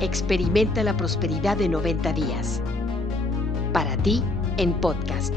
Experimenta la prosperidad de 90 días. Para ti, en podcast.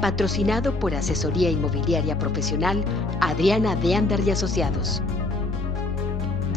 Patrocinado por Asesoría Inmobiliaria Profesional Adriana de Andar y Asociados.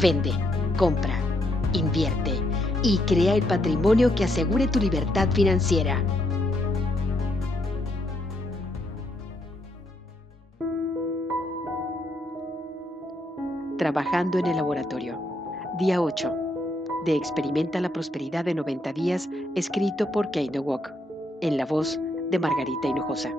Vende, compra, invierte y crea el patrimonio que asegure tu libertad financiera. Trabajando en el laboratorio. Día 8. De Experimenta la Prosperidad de 90 días, escrito por Kane Walk, en la voz de Margarita Hinojosa.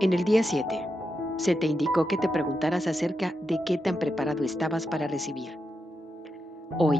En el día 7, se te indicó que te preguntaras acerca de qué tan preparado estabas para recibir. Hoy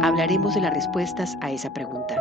hablaremos de las respuestas a esa pregunta.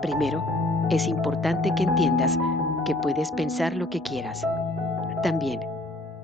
Primero, es importante que entiendas que puedes pensar lo que quieras. También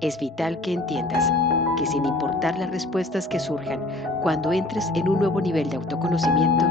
es vital que entiendas que sin importar las respuestas que surjan cuando entres en un nuevo nivel de autoconocimiento,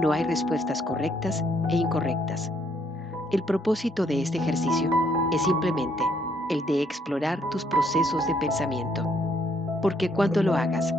no hay respuestas correctas e incorrectas. El propósito de este ejercicio es simplemente el de explorar tus procesos de pensamiento, porque cuando lo hagas,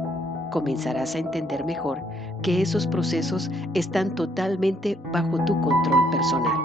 comenzarás a entender mejor que esos procesos están totalmente bajo tu control personal.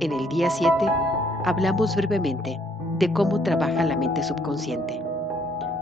En el día 7 hablamos brevemente de cómo trabaja la mente subconsciente,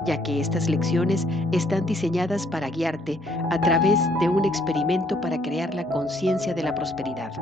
ya que estas lecciones están diseñadas para guiarte a través de un experimento para crear la conciencia de la prosperidad.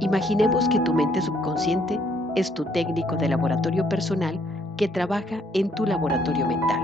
Imaginemos que tu mente subconsciente es tu técnico de laboratorio personal que trabaja en tu laboratorio mental.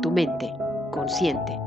Tu mente, consciente,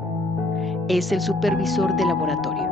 es el supervisor del laboratorio.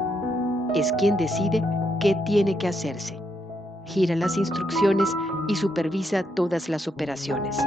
Es quien decide qué tiene que hacerse. Gira las instrucciones y supervisa todas las operaciones.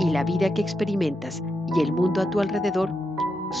Y la vida que experimentas y el mundo a tu alrededor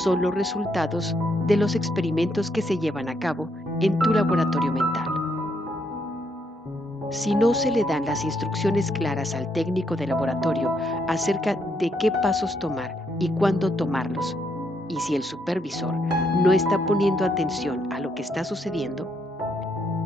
son los resultados de los experimentos que se llevan a cabo en tu laboratorio mental. Si no se le dan las instrucciones claras al técnico de laboratorio acerca de qué pasos tomar y cuándo tomarlos, y si el supervisor no está poniendo atención a lo que está sucediendo,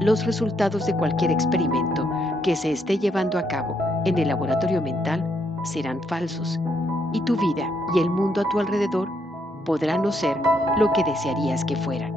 los resultados de cualquier experimento que se esté llevando a cabo en el laboratorio mental serán falsos y tu vida y el mundo a tu alrededor podrán no ser lo que desearías que fueran.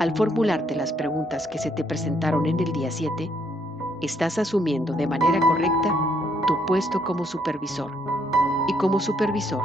Al formularte las preguntas que se te presentaron en el día 7, estás asumiendo de manera correcta tu puesto como supervisor. Y como supervisor,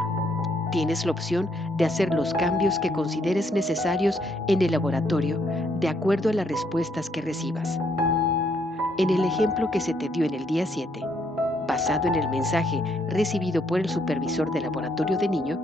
tienes la opción de hacer los cambios que consideres necesarios en el laboratorio de acuerdo a las respuestas que recibas. En el ejemplo que se te dio en el día 7, basado en el mensaje recibido por el supervisor del laboratorio de niño,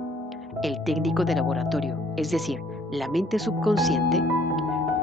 el técnico de laboratorio, es decir, la mente subconsciente,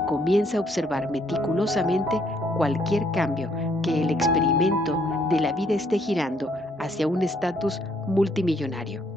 comienza a observar meticulosamente cualquier cambio que el experimento de la vida esté girando hacia un estatus multimillonario.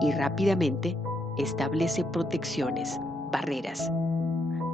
Y rápidamente establece protecciones, barreras,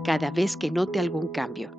cada vez que note algún cambio.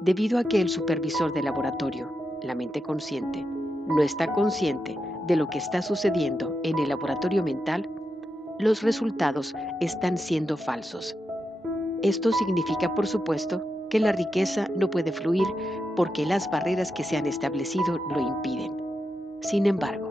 Debido a que el supervisor del laboratorio, la mente consciente, no está consciente de lo que está sucediendo en el laboratorio mental, los resultados están siendo falsos esto significa, por supuesto, que la riqueza no puede fluir porque las barreras que se han establecido lo impiden. Sin embargo,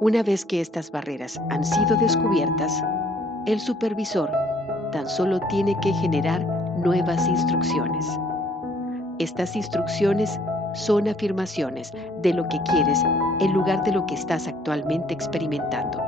una vez que estas barreras han sido descubiertas, el supervisor tan solo tiene que generar nuevas instrucciones. Estas instrucciones son afirmaciones de lo que quieres en lugar de lo que estás actualmente experimentando.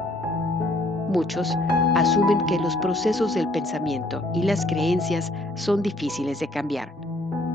Muchos asumen que los procesos del pensamiento y las creencias son difíciles de cambiar,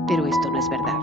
pero esto no es verdad.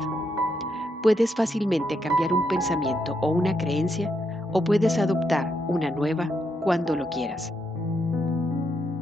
Puedes fácilmente cambiar un pensamiento o una creencia o puedes adoptar una nueva cuando lo quieras.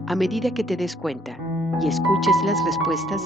A medida que te des cuenta y escuches las respuestas,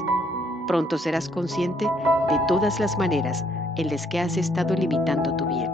pronto serás consciente de todas las maneras en las que has estado limitando tu bien.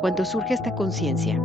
Cuando surge esta conciencia,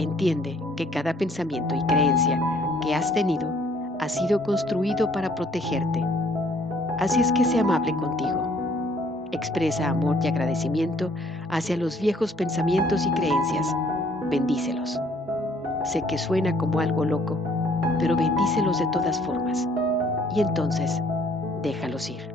Entiende que cada pensamiento y creencia que has tenido ha sido construido para protegerte. Así es que sea amable contigo. Expresa amor y agradecimiento hacia los viejos pensamientos y creencias. Bendícelos. Sé que suena como algo loco, pero bendícelos de todas formas. Y entonces, déjalos ir.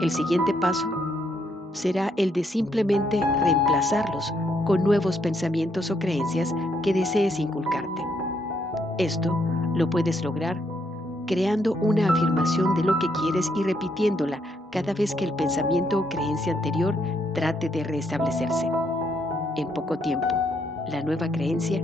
El siguiente paso será el de simplemente reemplazarlos con nuevos pensamientos o creencias que desees inculcarte. Esto lo puedes lograr creando una afirmación de lo que quieres y repitiéndola cada vez que el pensamiento o creencia anterior trate de restablecerse. En poco tiempo, la nueva creencia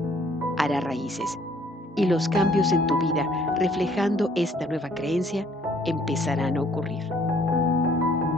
hará raíces y los cambios en tu vida reflejando esta nueva creencia empezarán a ocurrir.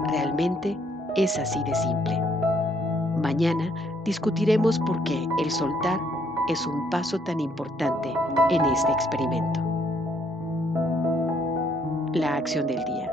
Realmente es así de simple. Mañana discutiremos por qué el soltar es un paso tan importante en este experimento. La acción del día.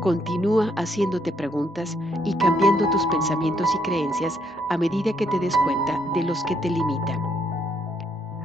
Continúa haciéndote preguntas y cambiando tus pensamientos y creencias a medida que te des cuenta de los que te limitan.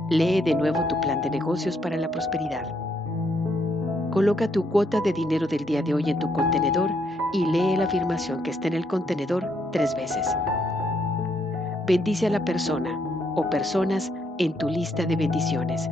Lee de nuevo tu plan de negocios para la prosperidad. Coloca tu cuota de dinero del día de hoy en tu contenedor y lee la afirmación que está en el contenedor tres veces. Bendice a la persona o personas en tu lista de bendiciones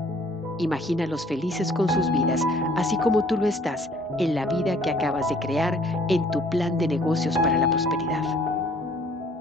Imagínalos felices con sus vidas, así como tú lo estás en la vida que acabas de crear en tu plan de negocios para la prosperidad.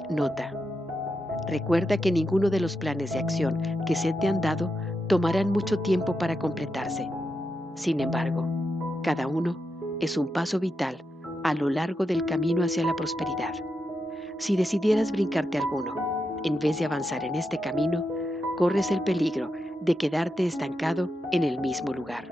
Nota. Recuerda que ninguno de los planes de acción que se te han dado tomarán mucho tiempo para completarse. Sin embargo, cada uno es un paso vital a lo largo del camino hacia la prosperidad. Si decidieras brincarte alguno, en vez de avanzar en este camino, corres el peligro de quedarte estancado en el mismo lugar.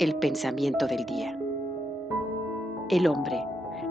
El pensamiento del día. El hombre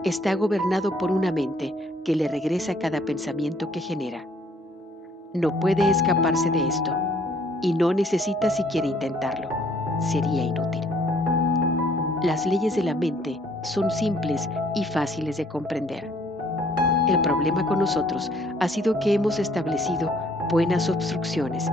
está gobernado por una mente que le regresa cada pensamiento que genera. No puede escaparse de esto y no necesita siquiera intentarlo. Sería inútil. Las leyes de la mente son simples y fáciles de comprender. El problema con nosotros ha sido que hemos establecido buenas obstrucciones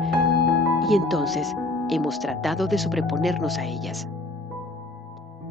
y entonces hemos tratado de sobreponernos a ellas.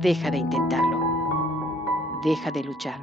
Deja de intentarlo. Deja de luchar.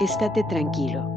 Estate tranquilo.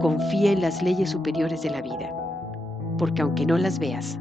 Confía en las leyes superiores de la vida, porque aunque no las veas,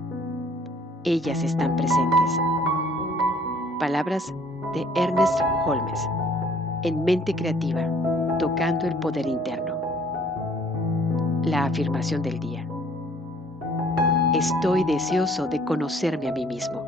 ellas están presentes. Palabras de Ernest Holmes en Mente Creativa tocando el poder interno. La afirmación del día. Estoy deseoso de conocerme a mí mismo.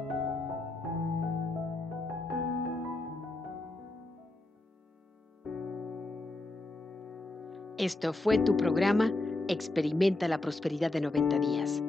Esto fue tu programa Experimenta la Prosperidad de 90 días.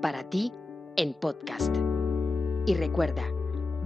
Para ti, en podcast. Y recuerda,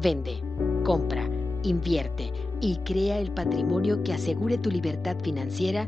vende, compra, invierte y crea el patrimonio que asegure tu libertad financiera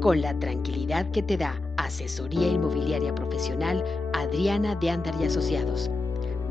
con la tranquilidad que te da Asesoría Inmobiliaria Profesional Adriana de Andar y Asociados.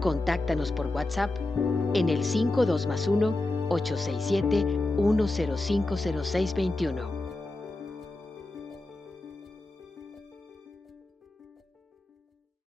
Contáctanos por WhatsApp en el 52 867 1050621